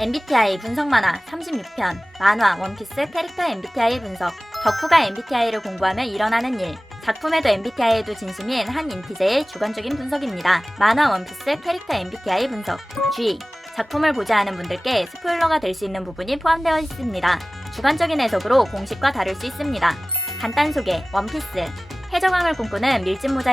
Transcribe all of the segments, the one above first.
MBTI 분석 만화 36편 만화 원피스 캐릭터 MBTI 분석 덕후가 MBTI를 공부하며 일어나는 일 작품에도 MBTI에도 진심인 한 인티제의 주관적인 분석입니다. 만화 원피스 캐릭터 MBTI 분석 G 작품을 보지 않은 분들께 스포일러가 될 수 있는 부분이 포함되어 있습니다. 주관적인 해석으로 공식과 다를 수 있습니다. 간단 소개 원피스 해적왕을 꿈꾸는 밀짚 모자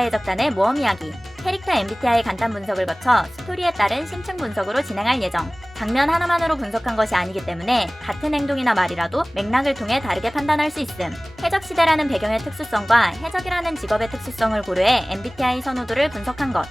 해적단의 모험 이야기 캐릭터 MBTI 간단 분석을 거쳐 스토리에 따른 심층 분석으로 진행할 예정. 장면 하나만으로 분석한 것이 아니기 때문에 같은 행동이나 말이라도 맥락을 통해 다르게 판단할 수 있음. 해적 시대라는 배경의 특수성과 해적이라는 직업의 특수성을 고려해 MBTI 선호도를 분석한 것.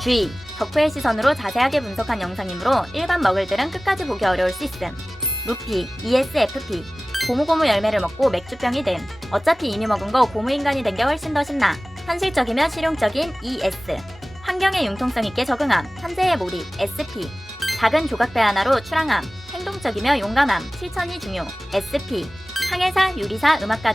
주의! 덕후의 시선으로 자세하게 분석한 영상이므로 일반 머글들은 끝까지 보기 어려울 수 있음. 루피, ESFP. 고무고무 열매를 먹고 맥주병이 됨. 어차피 이미 먹은 거 고무인간이 된 게 훨씬 더 신나. 현실적이며 실용적인 ES. 환경에 융통성 있게 적응함, 현재의 몰입, SP. 작은 조각배 하나로 출항함, 행동적이며 용감함, 실천이 중요, SP. 항해사, 요리사, 음악가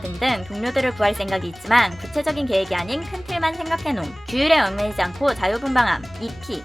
등등 동료들을 구할 생각이 있지만 구체적인 계획이 아닌 큰 틀만 생각해놓음, 규율에 얽매이지 않고 자유분방함, EP.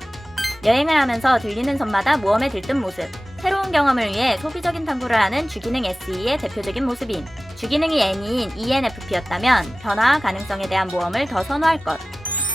여행을 하면서 들리는 섬마다 모험에 들뜬 모습, 새로운 경험을 위해 소비적인 탐구를 하는 주기능 SE의 대표적인 모습임. 주기능이 N인 ENFP였다면 변화와 가능성에 대한 모험을 더 선호할 것.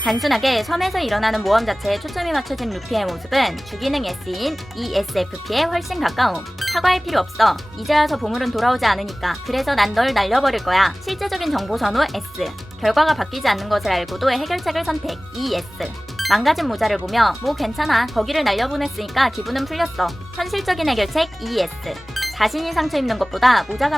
단순하게 섬에서 일어나는 모험 자체에 초점이 맞춰진 루피의 모습은 주기능 SE인 ESFP에 훨씬 가까움. 사과할 필요 없어. 이제 와서 보물은 돌아오지 않으니까. 그래서 난 널 날려버릴 거야. 실제적인 정보 선호 S. 결과가 바뀌지 않는 것을 알고도 해결책을 선택 ES. 망가진 모자를 보며 뭐 괜찮아. 거기를 날려보냈으니까 기분은 풀렸어. 현실적인 해결책 ES. 자신이 상처 입는 것보다 모자가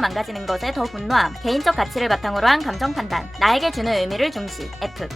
망가지는 것에 더 분노함. 개인적 가치를 바탕으로 한 감정 판단. 나에게 주는 의미를 중시. F.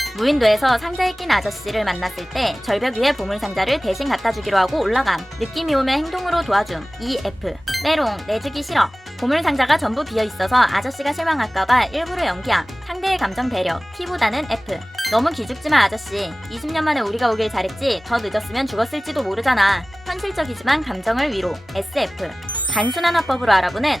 무인도에서 상자에 낀 아저씨를 만났을 때 절벽 위에 보물 상자를 대신 갖다 주기로 하고 올라감. 느낌이 오면 행동으로 도와줌. EF. 메롱, 내주기 싫어. 보물 상자가 전부 비어 있어서 아저씨가 실망할까봐 일부러 연기함. 상대의 감정 배려. T보다는 F. 너무 기죽지마 아저씨. 20년 만에 우리가 오길 잘했지. 더 늦었으면 죽었을지도 모르잖아. 현실적이지만 감정을 위로. SF. 단순한 화법으로 알아보는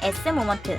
S 모먼트.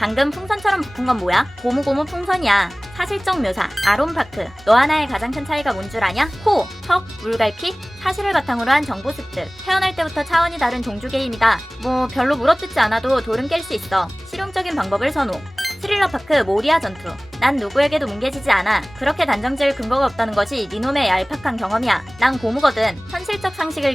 방금 풍선처럼 붙은 건 뭐야? 고무고무 풍선이야. 사실적 묘사, 아론파크. 너 하나의 가장 큰 차이가 뭔 줄 아냐? 코, 턱, 물갈피? 사실을 바탕으로 한 정보 습득. 태어날 때부터 차원이 다른 종족의 힘이다. 뭐 별로 물어뜯지 않아도 돌은 깰 수 있어. 실용적인 방법을 선호. 스릴러 파크 모리아 전투. 난 누구에게도 뭉개지지 않아. 그렇게 단정 지을 근거가 없다는 것이 니놈의 얄팍한 경험이야. 난 고무거든. 현실적 상식을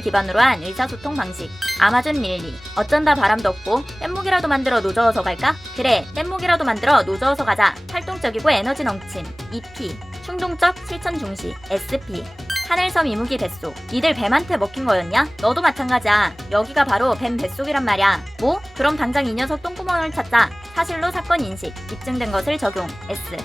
기반으로 한 의사소통 방식. 아마존 릴리. 어쩐다 바람도 없고 뗏목이라도 만들어 노저어서 갈까? 그래, 뗏목이라도 만들어 노저어서 가자. 활동적이고 에너지 넘친. EP. 충동적 실천 중시. SP. 하늘섬 이무기 뱃속. 니들 뱀한테 먹힌 거였냐? 너도 마찬가지야. 여기가 바로 뱀 뱃속이란 말이야. 뭐? 그럼 당장 이 녀석 똥구멍을 찾자. 사실로 사건 인식. 입증된 것을 적용. S.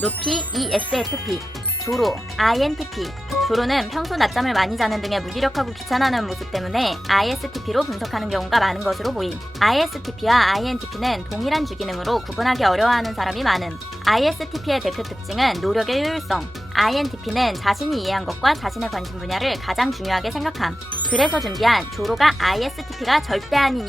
루피 ESFP. 조로 INTP. 조로는 평소 낮잠을 많이 자는 등의 무기력하고 귀찮아하는 모습 때문에 ISTP로 분석하는 경우가 많은 것으로 보임. ISTP와 INTP는 동일한 주기능으로 구분하기 어려워하는 사람이 많음. ISTP의 대표 특징은 노력의 효율성. INTP는 자신이 이해한 것과 자신의 관심 분야를 가장 중요하게 생각함. 그래서 준비한 조로가 ISTP가 절대 아닌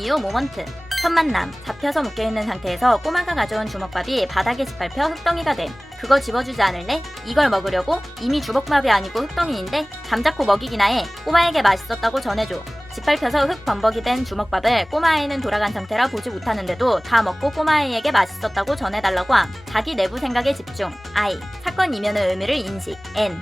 이유 모먼트. 첫 만남, 잡혀서 묶여있는 상태에서 꼬마가 가져온 주먹밥이 바닥에 짓밟혀 흙덩이가 됨. 그거 집어주지 않을래? 이걸 먹으려고? 이미 주먹밥이 아니고 흙덩이인데? 잠자코 먹이기나 해. 꼬마에게 맛있었다고 전해줘. 짓밟혀서 흙 범벅이 된 주먹밥을 꼬마아이는 돌아간 상태라 보지 못하는데도 다 먹고 꼬마아이에게 맛있었다고 전해달라고 함. 자기 내부 생각에 집중. I. 사건 이면의 의미를 인식. N.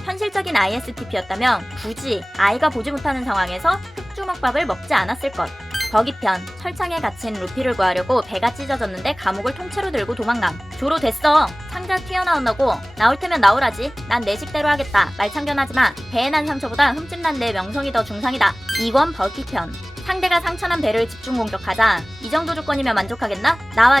현실적인 ISTP였다면 굳이 아이가 보지 못하는 상황에서 흙주먹밥을 먹지 않았을 것. 거기편 철창에 갇힌 루피를 구하려고 배가 찢어졌는데 감옥을 통째로 들고 도망감. 조로 됐어. 상자 튀어나온다고. 나올 테면 나오라지. 난 내 식대로 하겠다. 말창견하지마. 배에 난 상처보다 흠집난 내 명성이 더 중상이다. 이권 버기편 상대가 상처난 배를 집중 공격하자. 이 정도 조건이면 만족하겠나? 나와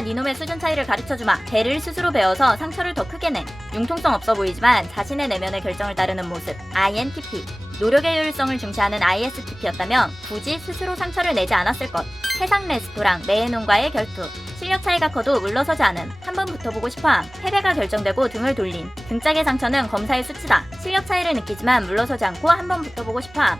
니놈의 수준 차이를 가르쳐주마. 배를 스스로 베어서 상처를 더 크게 내. 융통성 없어 보이지만 자신의 내면의 결정을 따르는 모습. INTP 노력의 효율성을 중시하는 ISTP였다면 굳이 스스로 상처를 내지 않았을 것. 해상 레스토랑 메에논과의 결투. 실력 차이가 커도 물러서지 않음. 한 번 붙어보고 싶어함. 패배가 결정되고 등을 돌림. 등짝의 상처는 검사의 수치다. 실력 차이를 느끼지만 물러서지 않고 한 번 붙어보고 싶어함.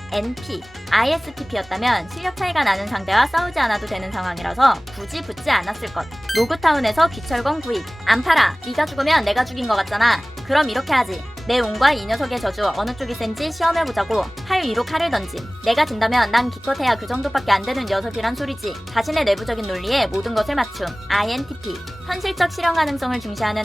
NP. ISTP였다면 실력 차이가 나는 상대와 싸우지 않아도 되는 상황이라서 굳이 붙지 않았을 것. 노그타운에서 귀철건 구입. 안 팔아. 네가 죽으면 내가 죽인 것 같잖아. 그럼 이렇게 하지. 내 운과 이 녀석의 저주 어느 쪽이 센지 시험해보자고 팔 위로 칼을 던짐. 내가 진다면 난 기껏해야 그 정도밖에 안 되는 녀석이란 소리지. 자신의 내부적인 논리에 모든 것을 맞춤. INTP. 현실적 실현 가능성을 중시하는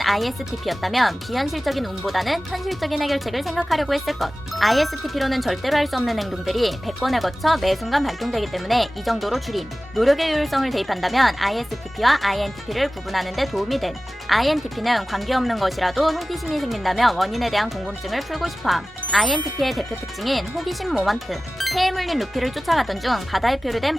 ISTP였다면 비현실적인 운보다는 현실적인 해결책을 생각하려고 했을 것. ISTP로는 절대로 할 수 없는 행동들이 100번에 거쳐 매 순간 발동되기 때문에 이 정도로 줄임. 노력의 효율성을 대입한다면 ISTP와 INTP를 구분하는 데 도움이 된. INTP는 관계없는 것이라도 호기심이 생긴다면 원인에 대한 궁금증을 풀고 싶어함. INTP의 대표 특징인 호기심 모먼트. 해에 물린 루피를 쫓아가던 중 바다에 표류된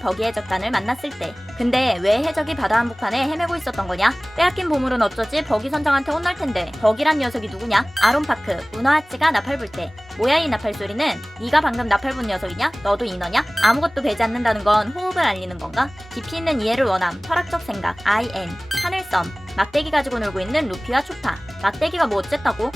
버기의 적단을 만났을 때. 근데 왜 해적이 바다 한복판에 헤매고 있었던 거냐? 빼앗긴 보물은 어쩌지 버기 선장한테 혼날 텐데. 버기란 녀석이 누구냐? 아론파크, 우나하치가 나팔 불 때. 뭐야 이 나팔 소리는? 네가 방금 나팔 분 녀석이냐? 너도 인어냐? 아무것도 배지 않는다는 건 호흡을 알리는 건가? 깊이 있는 이해를 원함. 철학적 생각. IN. 하늘섬. 막대기 가지고 놀고 있는 루피와 초파. 막대기가 뭐 어쨌다고?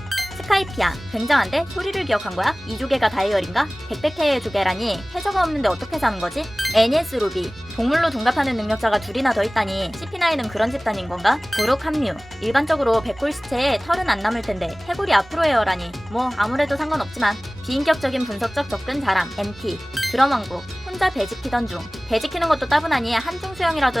스카이피아. 굉장한데? 소리를 기억한 거야? 이 조개가 다이얼인가? 백백해의 조개라니 해저가 없는데 어떻게 사는 거지? NS 루비. 동물로 둔갑하는 능력자가 둘이나 더 있다니 CP9은 그런 집단인 건가? 부룩 합류. 일반적으로 백골 시체에 털은 안 남을 텐데 해골이 앞으로 헤어라니 뭐 아무래도 상관없지만 비인격적인 분석적 접근 자랑 NT. 드럼 왕국. 혼자 배지키던 중. 배지키는 것도 따분하니 한중 수영이라도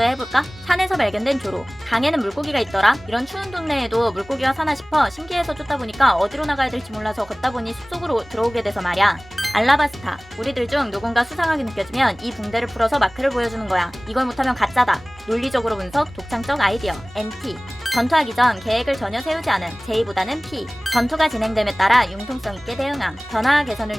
해볼까? 산에서 발견된 조로. 강에는 물고기가 있더라. 이런 추운 동네에도 물고기가 사나 싶어 신기해서 쫓다 보니까 어디로 나가야 될지 몰라서 걷다 보니 숲속으로 들어오게 돼서 말이야. 알라바스타. 우리들 중 누군가 수상하게 느껴지면 이 붕대를 풀어서 마크를 보여주는 거야. 이걸 못하면 가짜다. 논리적으로 분석, 독창적 아이디어. NT. 전투하기 전 계획을 전혀 세우지 않은 J보다는 P. 전투가 진행됨에 따라 융통성 있게 대응함. 변화 개선을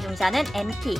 중시하는 MT.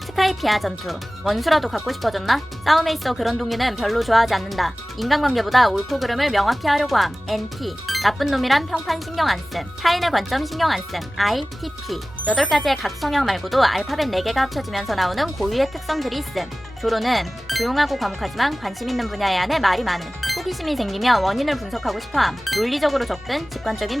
스카이피아 전투. 원수라도 갖고 싶어졌나? 싸움에 있어 그런 동기는 별로 좋아하지 않는다. 인간관계보다 옳고 그름을 명확히 하려고 함. NT. 나쁜 놈이란 평판 신경 안 씀. 타인의 관점 신경 안 씀. ITP. 8가지의 각 성향 말고도 알파벳 4개가 합쳐지면서 나오는 고유의 특성들이 있음. 조로는 조용하고 과묵하지만 관심 있는 분야에 한해 말이 많은. 호기심이 생기면 원인을 분석하고 싶어함. 논리적으로 접근, 직관적인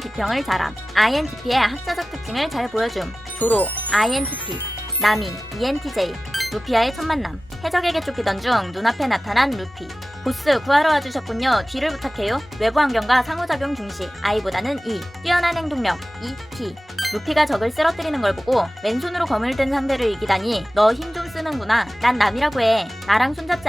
비평을 잘함. INTP의 학자적 특징을 잘 보여줌. 조로, INTP. 나미, ENTJ, 루피아의 첫 만남. 해적에게 쫓기던 중 눈앞에 나타난 루피. 보스 구하러 와주셨군요. 뒤를 부탁해요. 외부 환경과 상호작용 중시. I보다는 E. 뛰어난 행동력. ET. 루피가 적을 쓰러뜨리는 걸 보고 왼손으로 검을 든 상대를 이기다니 너 힘 좀 쓰는구나. 난 남이라고 해. 나랑 손잡지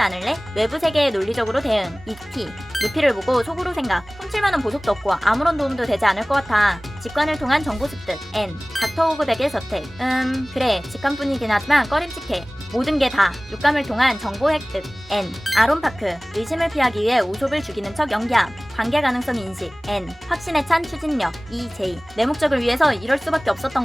않을래? 외부 세계에 논리적으로 대응. ET. 루피를 보고 속으로 생각. 훔칠만한 보석도 없고 아무런 도움도 되지 않을 것 같아. 직관을 통한 정보 습득. N. 닥터 호그백의 저택. 음, 그래. 직관뿐이긴 하지만 꺼림칙해. 모든 게 다. 육감을 통한 정보 획득. N. 아론파크. 의심을 피하기 위해 우솝을 죽이는 척 연기함. 관계 가능성 인식. N. 확신에 찬 추진력. EJ. 내 목적을 위해서 이럴 수밖에 없었던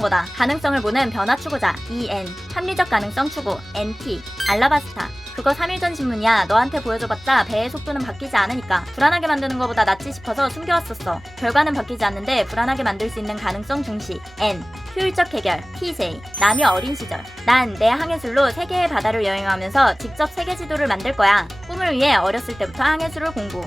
거다. 가능성을 보는 변화 추구자. EN. 합리적 가능성 추구. NT. 알라바스타. 그거 3일 전 신문이야. 너한테 보여줘봤자 배의 속도는 바뀌지 않으니까 불안하게 만드는 것보다 낫지 싶어서 숨겨왔었어. 결과는 바뀌지 않는데 불안하게 만들 수 있는 가능성 중시. N. 효율적 해결. TJ. 남이 어린 시절. 난 내 항해술로 세계의 바다를 여행하면서 직접 세계 지도를 만들 거야. 꿈을 위해 어렸을 때부터 항해술을 공부.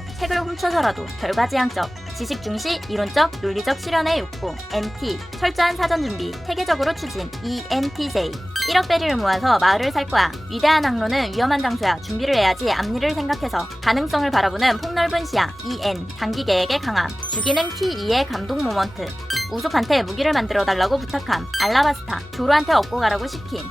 책을 훔쳐서라도 결과지향적. 지식 중시, 이론적, 논리적 실현의 욕구. NT. 철저한 사전 준비. 세계적으로 추진. ENTJ. 1억 베리를 모아서 마을을 살 거야. 위대한 항로는 위험한 장소야. 준비를 해야지 앞일을 생각해서. 가능성을 바라보는 폭넓은 시야. EN. 단기 계획의 강함. 주기능 T2의 감동 모먼트. 우속한테 무기를 만들어 달라고 부탁함. 알라바스타. 조로한테 얻고 가라고 시킴.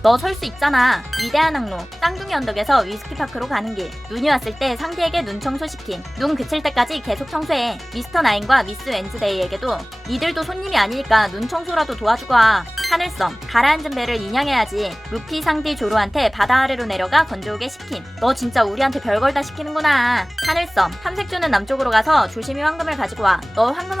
너설 수 있잖아. 위대한 항로. 쌍둥이 언덕에서 위스키 파크로 가는 길. 눈이 왔을 때 상대에게 눈 청소 시킴. 눈 그칠 때까지 계속 청소해. 미스터 나인과 미스 웬즈데이에게도 니들도 손님이 아니니까 눈 청소라도 도와주고 와. 하늘섬. 가라앉은 배를 인양해야지. 루피 상디 조로한테 바다 아래로 내려가 건져오게 시킴. 너 진짜 우리한테 별걸 다 시키는구나. 하늘섬. 탐색조는 남쪽으로 가서 조심히 황금을 가지고 와. 너 황금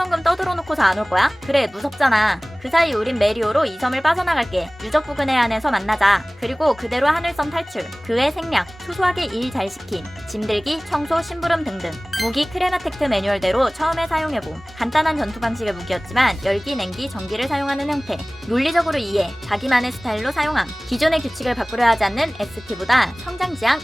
황금 떠들어 놓고서 안 올 거야? 그래 무섭잖아. 그 사이 우린 메리오로 이 섬을 빠져나갈게. 유적 부근의 안에서 만나자. 그리고 그대로 하늘섬 탈출. 그의 생략. 소소하게 일 잘 시킴. 짐들기, 청소, 심부름 등등. 무기 크레나텍트 매뉴얼대로 처음에 사용해봄. 간단한 전투 방식의 무기였지만 열기, 냉기, 전기를 사용하는 형태. 논리적으로 이해. 자기만의 스타일로 사용함. 기존의 규칙을 바꾸려 하지 않는 ST보다 성장 지향,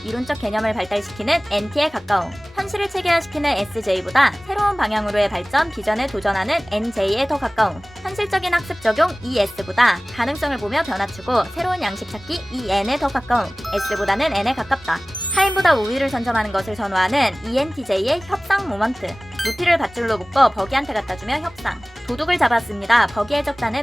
이론적 개념을 발달시키는 NT에 가까움. 현실을 체계화시키는 SJ보다 새로운 방향으로의 발전, 비전에 도전하는 NJ에 더 가까움. 현실적인 학습 적용 ES보다 가능성을 보며 변화추고 새로운 양식 찾기 EN에 더 가까움. S보다는 N에 가깝다. 타인보다 우위를 선점하는 것을 선호하는 ENTJ의 협상 모먼트. 루피를 밧줄로 묶어 버기한테 갖다 주며 협상. 도둑을 잡았습니다. 버기 해적단에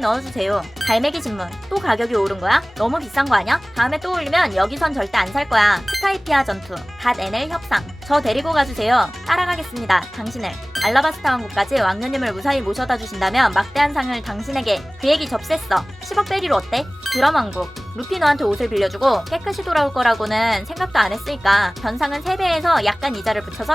넣어주세요. 갈매기 신문. 또 가격이 오른 거야? 너무 비싼 거 아니야? 다음에 또 올리면 여기선 절대 안 살 거야. 스카이피아 전투. 갓 NL 협상. 저 데리고 가주세요. 따라가겠습니다. 당신을. 알라바스타 왕국까지 왕녀님을 무사히 모셔다 주신다면 막대한 상을 당신에게 그 얘기 접수했어. 10억 베리로 어때? 드럼 왕국. 루피 너한테 옷을 빌려주고 깨끗이 돌아올 거라고는 생각도 안 했으니까 변상은 3배에서 약간 이자를 붙여서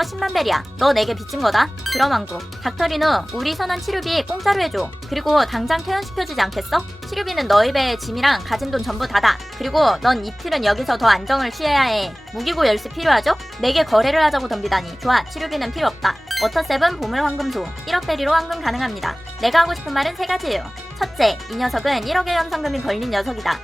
10만 베리야. 너 내게 빚진 거다. 드럼 왕국. 닥터리누 우리 선원 치료비 공짜로 해줘. 그리고 당장 퇴원시켜주지 않겠어? 치료비는 너희 배에 짐이랑 가진 돈 전부 다다. 그리고 넌 이틀은 여기서 더 안정을 취해야 해. 무기고 열쇠 필요하죠? 내게 거래를 하자고 덤비다니. 좋아, 치료비는 필요 없다. 워터세븐 보물 황금소 1억 베리로 황금 가능합니다. 내가 하고 싶은 말은 세 가지예요. 첫째, 이 녀석은 1억의 현상금이 걸린 녀석이다.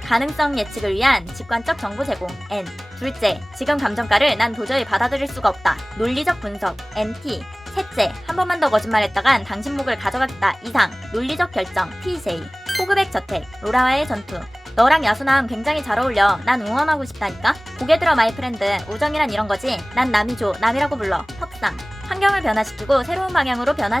가능 성 예측을 위한 직관적 정보 제공 N. 둘째, 지금 감정가를 난 도저히 받아들일 수가 없다. 논리적 분석 NT. 셋째, 한 번만 더 거짓말했다간 당신 목을 가져가겠다. 이상. 논리적 결정 TJ. 호그백 저택 로라와의 전투. 너랑 야수남 굉장히 잘 어울려. 난 응원하고 싶다니까. 고개 들어 마이 프렌드. 우정이란 이런 거지. 난 남이죠. 남이라고 불러. 협상. 환경을 변화시키고 새로운 방향으로 변화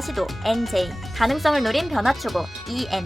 시도. NJ. 가능성을 노린 변화 추구. EN.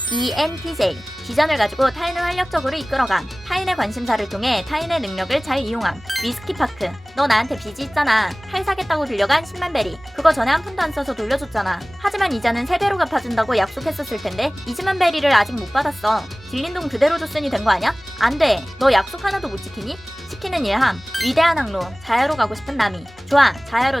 ENTJ. 비전을 가지고 타인을 활력적으로 이끌어감. 타인의 관심사를 통해 타인의 능력을 잘 이용함. 위스키파크. 너 나한테 빚이 있잖아. 팔 사겠다고 빌려간 10만 베리. 그거 전에 한 푼도 안 써서 돌려줬잖아. 하지만 이자는 3배로 갚아준다고 약속했었을 텐데 20만 베리를 아직 못 받았어. 빌린 돈 그대로 줬으니 된 거 아니야? 안 돼. 너 약속 하나도 못 지키니? 시키는 일함. 위대한 항로. 자야로 가고 싶은 남이. 좋아. 자야로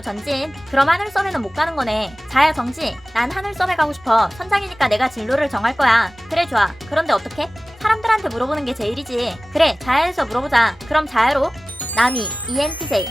전진. 그럼 하늘섬에는 못 가는 거네. 자야 정지. 난 하늘섬에 가고 싶어. 선장이니까 내가 진로를 정할 거야. 그래 좋아. 그런데 어떻게? 사람들한테 물어보는 게 제일이지. 그래. 자야에서 물어보자. 그럼 자야로. 남이. ENTJ.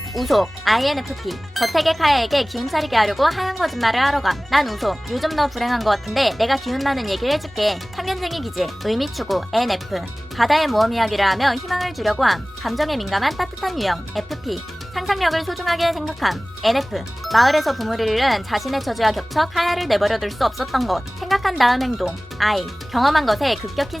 우속, INFP. 저택의 카야에게 기운 차리게 하려고 하얀 거짓말을 하러 감. 난 우속. 요즘 너 불행한 것 같은데 내가 기운 나는 얘기를 해줄게. 편견쟁이 기질, 의미 추구, NF. 바다의 모험 이야기를 하며 희망을 주려고 함. 감정에 민감한 따뜻한 유형, FP. 상상력을 소중하게 생각함, NF. 마을에서 부모를 잃은 자신의 처지와 겹쳐 카야를 내버려둘 수 없었던 것. 생각한 다음 행동, I. 경험한 것에 급격히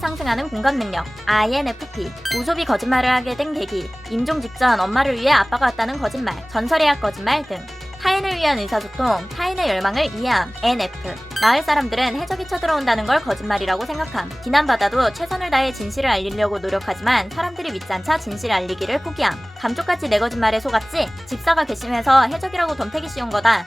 상승하는 공감 능력, INFP. 우sob이 거짓말을 하게 된 계기. 임종 직전 엄마를 위해 아빠가 왔다는 거짓말, 전설의 학 거짓말 등. 타인을 위한 의사소통, 타인의 열망을 이해함, NF. 마을 사람들은 해적이 쳐들어온다는 걸 거짓말이라고 생각함. 비난받아도 최선을 다해 진실을 알리려고 노력하지만 사람들이 않자 진실을 알리기를 포기함. 감쪽같이 내 거짓말에 속았지? 집사가 괘씸해서 해적이라고 덤태기 씌운 거다.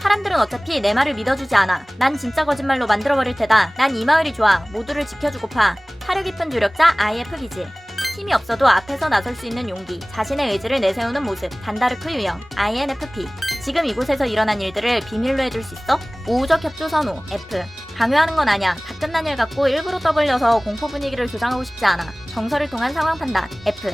사람들은 어차피 내 말을 믿어주지 않아. 난 진짜 거짓말로 만들어버릴 테다. 난 이 마을이 좋아. 모두를 지켜주고파. 사려 깊은 조력자 IF 기질. 힘이 없어도 앞에서 나설 수 있는 용기, 자신의 의지를 내세우는 모습, 단다르크 유형, INFP. 지금 이곳에서 일어난 일들을 비밀로 해줄 수 있어? 우호적 협조 선호, F. 강요하는 건 아냐. 다 끝난 일 같고 일부러 떠벌려서 공포 분위기를 조장하고 싶지 않아. 정서를 통한 상황 판단, F.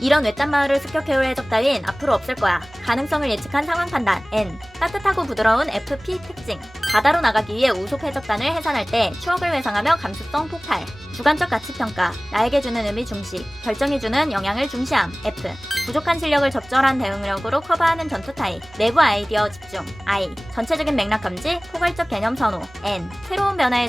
이런 외딴 마을을 습격해올 해적 따윈 앞으로 없을 거야. 가능성을 예측한 상황 판단, N. 따뜻하고 부드러운 FP 특징. 바다로 나가기 위해 우속 해적단을 해산할 때 추억을 회상하며 감수성 폭발. 주관적 가치 평가, 나에게 주는 의미 중시, 결정해주는 영향을 중시함, F. 부족한 실력을 적절한 대응력으로 커버하는 전투 타입, 내부 아이디어 집중, I. 전체적인 맥락 감지, 포괄적 개념 선호, N. 새로운 변화에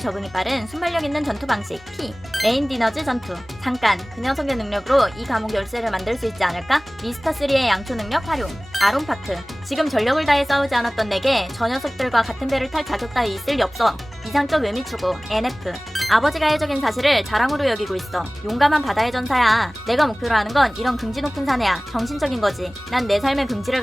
적응이 빠른 순발력 있는 전투 방식, P. 메인 디너즈 전투. 잠깐, 그 녀석의 능력으로 이 감옥 열쇠를 만들 수 있지 않을까? 미스터3의 양초 능력 활용, 아론 파트. 지금 전력을 다해 싸우지 않았던 내게 저 녀석들과 같은 배를 탈 자격 따위 있을 리 없어. 이상적 의미 추구, NF. 아버지가 해적인 사실을 자랑으로 여기고 있어. 용감한 바다의 전사야. 내가 목표로 하는 건 이런 긍지 높은 사내야. 정신적인 거지. 난 내 삶의 긍지를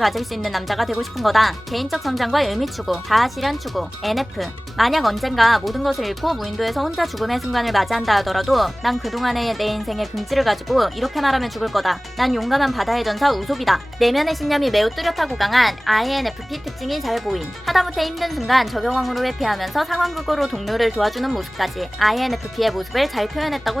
가질 수 있는 남자가 되고 싶은 거다. 개인적 성장과 의미 추구, 실현 추구, NF. 만약 언젠가 모든 것을 잃고 무인도에서 혼자 죽음의 순간을 맞이한다 하더라도 난 그동안의 내 인생의 긍지를 가지고 이렇게 말하면 죽을 거다. 난 용감한 바다의 전사 우솝이다. 내면의 신념이 매우 뚜렷하고 강한 INFP 특징이 잘 보인. 하다못해 힘든 순간 적용왕으로 회피하면서 상황극으로 동료를 도와주는 모습까지 INFP의 모습을 잘 표현했다고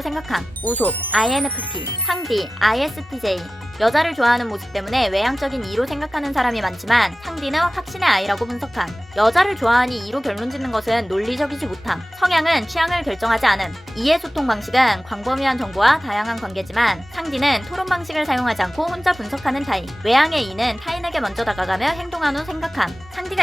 생각함. 우솝, INFP, 상디, ISTJ. 여자를 좋아하는 모습 때문에 외향적인 이로 생각하는 사람이 많지만 상디는 확신의 아이라고 분석함. 여자를 좋아하니 이로 결론 짓는 것은 논리적이지 못함. 성향은 취향을 결정하지 않음. 이해 소통 방식은 광범위한 정보와 다양한 관계지만 상디는 토론 방식을 사용하지 않고 혼자 분석하는 타입. 외향의 이는 타인에게 먼저 다가가며 행동한 후 생각함. 상디가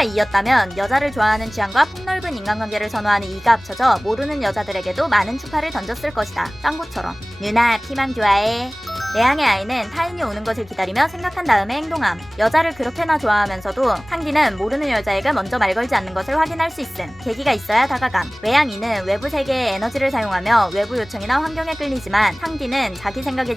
이였다면 여자를 좋아하는 취향과 폭넓은 인간관계를 선호하는 이가 합쳐져 모르는 여자들에게도 많은 추파를 던졌을 것이다. 짱구처럼. 누나 피망 좋아해. 내향의 아이는 타인이 오는 것을 기다리며 생각한 다음에 행동함. 여자를 그렇게나 좋아하면서도 상디는 모르는 여자에게 먼저 말 걸지 않는 것을 확인할 수 있음. 계기가 있어야 다가감. 외향이는 외부 세계의 에너지를 사용하며 외부 요청이나 환경에 끌리지만 상디는 자기 생각에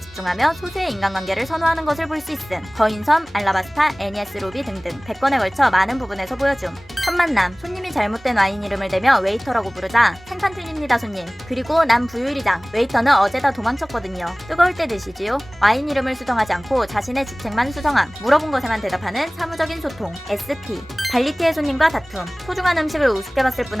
집중하며 소수의 인간관계를 선호하는 것을 볼 수 있음. 거인섬, 알라바스타, 애니에스 로비 등등 100건에 걸쳐 많은 부분에서 보여줌. 첫 만남, 손님이 잘못된 와인 이름을 대며 웨이터라고 부르자 생판 틀립니다 손님. 그리고 난 부유리장, 웨이터는 어제 다 도망쳤거든요. 뜨거울 때 드시지요? 와인 이름을 수정하지 않고 자신의 직책만 수정함. 물어본 것에만 대답하는 사무적인 소통, ST. 발리티의 손님과 다툼. 소중한 음식을 우습게 봤을 뿐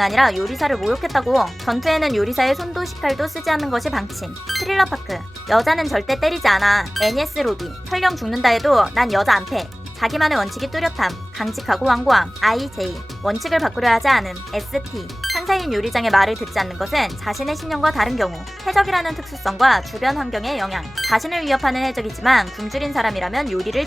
아니라 요리사를 모욕했다고. 전투에는 요리사의 손도 식칼도 쓰지 않는 것이 방침. 스릴러 파크. 여자는 절대 때리지 않아. NES 로비. 설령 죽는다 해도 난 여자 안 패. 자기만의 원칙이 뚜렷함, 강직하고 완고함, IJ, 원칙을 바꾸려 하지 않음, ST, 상사인 요리장의 말을 듣지 않는 것은 자신의 신념과 다른 경우, 해적이라는 특수성과 주변 환경의 영향, 자신을 위협하는 해적이지만 굶주린 사람이라면 요리를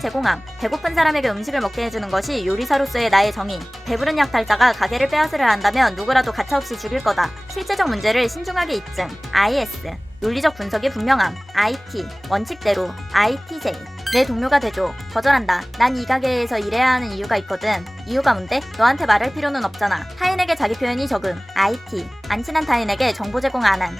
제공함, 배고픈 사람에게 음식을 먹게 해주는 것이 요리사로서의 나의 정의, 배부른 약탈자가 가게를 빼앗으려 한다면 누구라도 가차없이 죽일 거다, 실제적 문제를 신중하게 입증, IS, 논리적 분석이 분명함, IT, 원칙대로, ITJ, 내 동료가 되줘. 거절한다. 난 이 가게에서 일해야 하는 이유가 있거든. 이유가 뭔데? 너한테 말할 필요는 없잖아. 타인에게 자기 표현이 적음. IT. 안 친한 타인에게 정보 제공 안 함.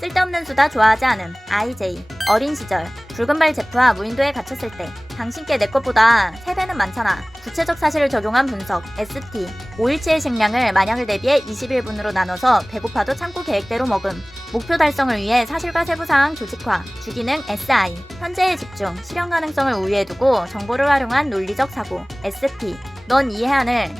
쓸데없는 수다 좋아하지 않음. IJ. 어린 시절. 붉은발 제프와 무인도에 갇혔을 때. 당신께 내 것보다 3배는 많잖아. 구체적 사실을 적용한 분석. ST. 5일치의 식량을 만약을 대비해 21분으로 나눠서 배고파도 참고 계획대로 먹음. 목표 달성을 위해 사실과 세부사항 조직화, 주기능 SI, 현재에 집중, 실현 가능성을 우위에 두고 정보를 활용한 논리적 사고, ST. 넌 이 해안을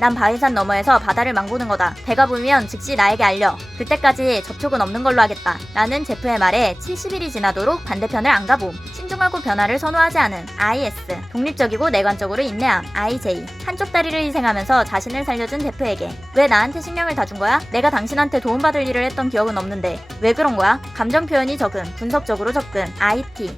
난 바위산 너머에서 바다를 망보는 거다. 배가 불면 즉시 나에게 알려. 그때까지 접촉은 없는 걸로 하겠다. 라는 제프의 말에 70일이 지나도록 반대편을 안 가봄. 신중하고 변화를 선호하지 않은 IS. 독립적이고 내관적으로 인내함. IJ. 한쪽 다리를 희생하면서 자신을 살려준 제프에게. 왜 나한테 식량을 다 준 거야? 내가 당신한테 도움받을 일을 했던 기억은 없는데. 왜 그런 거야? 감정 표현이 적음. 분석적으로 접근. IT.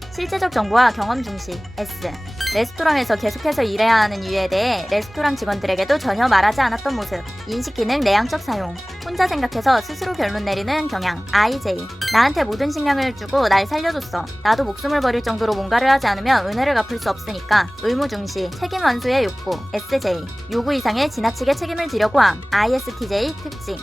실제적 정보와 경험 중시. S. 레스토랑에서 계속해서 일해야 하는 이유에 대해 레스토랑 직원들에게도 전혀 말하지 않았던 모습. 인식 기능 내향적 사용. 혼자 생각해서 스스로 결론 내리는 경향. IJ. 나한테 모든 식량을 주고 날 살려줬어. 나도 목숨을 버릴 정도로 뭔가를 하지 않으면 은혜를 갚을 수 없으니까. 의무 중시. 책임 완수의 욕구. SJ. 요구 이상의 지나치게 책임을 지려고 함. ISTJ 특징.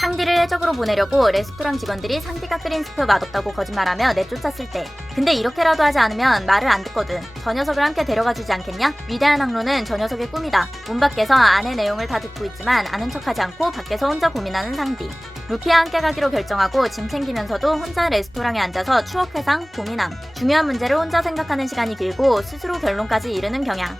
상디를 해적으로 보내려고 레스토랑 직원들이 상디가 끓인 스프 맛없다고 거짓말하며 내쫓았을 때 근데 이렇게라도 하지 않으면 말을 안 듣거든 저 녀석을 함께 데려가 주지 않겠냐? 위대한 항로는 저 녀석의 꿈이다 문 밖에서 안의 내용을 다 듣고 있지만 아는 척하지 않고 밖에서 혼자 고민하는 상디 루피와 함께 가기로 결정하고 짐 챙기면서도 혼자 레스토랑에 앉아서 추억 회상, 고민함. 중요한 문제를 혼자 생각하는 시간이 길고 스스로 결론까지 이르는 경향.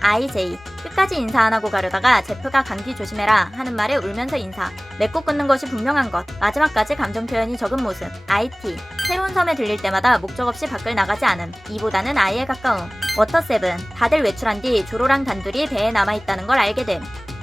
IJ. 끝까지 인사 안 하고 가려다가 제프가 감기 조심해라 하는 말에 울면서 인사. 맺고 끊는 것이 분명한 것. 마지막까지 감정 표현이 적은 모습. IT. 새로운 섬에 들릴 때마다 목적 없이 밖을 나가지 않음. 이보다는 아이에 가까움. 워터세븐. 다들 외출한 뒤 조로랑 단둘이 배에 남아있다는 걸 알게 됨.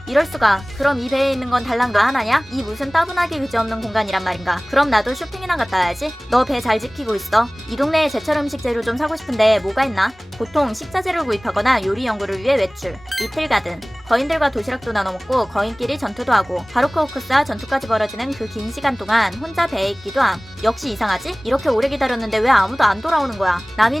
이럴 수가. 그럼 이 배에 있는 건 달랑 너 하나냐? 이 무슨 따분하기 그지없는 공간이란 말인가? 그럼 나도 쇼핑이나 갔다 와야지. 너 배 잘 지키고 있어. 이 동네에 제철 음식 재료 좀 사고 싶은데 뭐가 있나? 보통 식자재를 구입하거나 요리 연구를 위해 외출. 이틀 가든. 거인들과 도시락도 나눠 먹고 거인끼리 전투도 하고 바로크 호크스와 전투까지 벌어지는 그 긴 시간 동안 혼자 배에 있기도 함. 역시 이상하지? 이렇게 오래 기다렸는데 왜 아무도 안 돌아오는 거야? 남이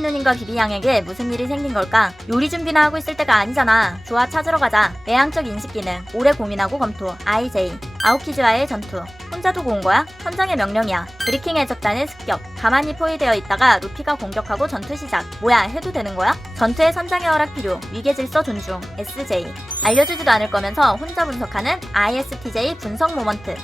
누님과 비비양에게 무슨 일이 생긴 걸까? 요리 준비나 하고 있을 때가 아니잖아. 좋아 찾으러 가자. 내향적 인식 기 능. 오래 고민하고 검토. IJ. 아오키즈와의 전투. 혼자 두고 온 거야? 선장의 명령이야. 브리킹 해적단의 습격. 가만히 포위되어 있다가 루피가 공격하고 전투 시작. 뭐야, 해도 되는 거야? 전투의 선장의 허락 필요. 위계 질서 존중. SJ. 알려주지도 않을 거면서 혼자 분석하는 ISTJ 분석 모먼트.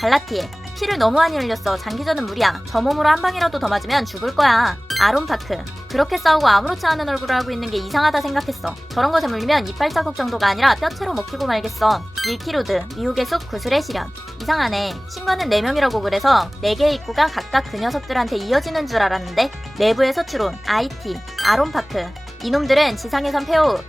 발라티에. 피를 너무 많이 흘렸어. 장기전은 무리야. 저 몸으로 한 방이라도 더 맞으면 죽을 거야. 아론파크. 그렇게 싸우고 아무렇지 않은 얼굴을 하고 있는 게 이상하다 생각했어. 저런 것에 물리면 이빨 자국 정도가 아니라 뼈채로 먹히고 말겠어. 밀키로드, 미혹의 숲, 구슬의 시련. 이상하네. 신과는 4명이라고 그래서 4개의 입구가 각각 그 녀석들한테 이어지는 줄 알았는데 내부에서 추론, IT, 아론파크. 이놈들은 지상에선 폐호흡,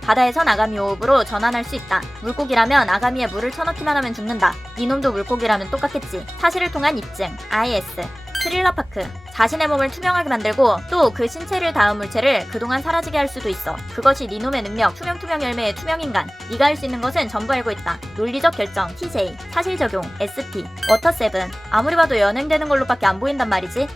바다에선 아가미 호흡으로 전환할 수 있다. 물고기라면 아가미에 물을 쳐넣기만 하면 죽는다. 이놈도 물고기라면 똑같겠지. 사실을 통한 입증, IS. 스릴러 파크. 자신의 몸을 투명하게 만들고 또 그 신체를 닿은 물체를 그동안 사라지게 할 수도 있어. 그것이 니놈의 능력. 투명 투명 열매의 투명 인간. 네가 할 수 있는 것은 전부 알고 있다. 논리적 결정. TJ. 사실 적용. ST. 워터 세븐. 아무리 봐도 연행되는 걸로밖에 안 보인단 말이지.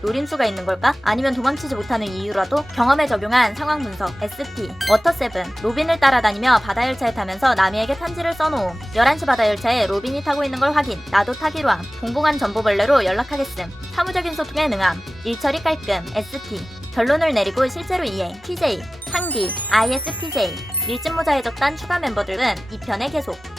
노림수가 있는 걸까? 아니면 도망치지 못하는 이유라도? 경험에 적용한 상황 분석. ST. 워터 세븐. 로빈을 따라다니며 바다 열차에 타면서 남이에게 편지를 써놓음. 11시 바다 열차에 로빈이 타고 있는 걸 확인. 나도 타기로 함. 봉봉한 전보벌레로 연락하겠음. 사무적인 소통에 능함. 일처리 깔끔. ST. 결론을 내리고 실제로 이행. TJ. 상디. ISTJ. 밀짚 모자에 적단 추가 멤버들은 2편에 계속.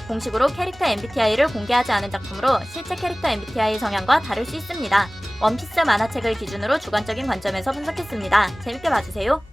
공식으로 캐릭터 MBTI를 공개하지 않은 작품으로 실제 캐릭터 MBTI 성향과 다를 수 있습니다. 원피스 만화책을 기준으로 주관적인 관점에서 분석했습니다. 재밌게 봐주세요.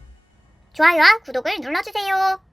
좋아요와 구독을 눌러주세요.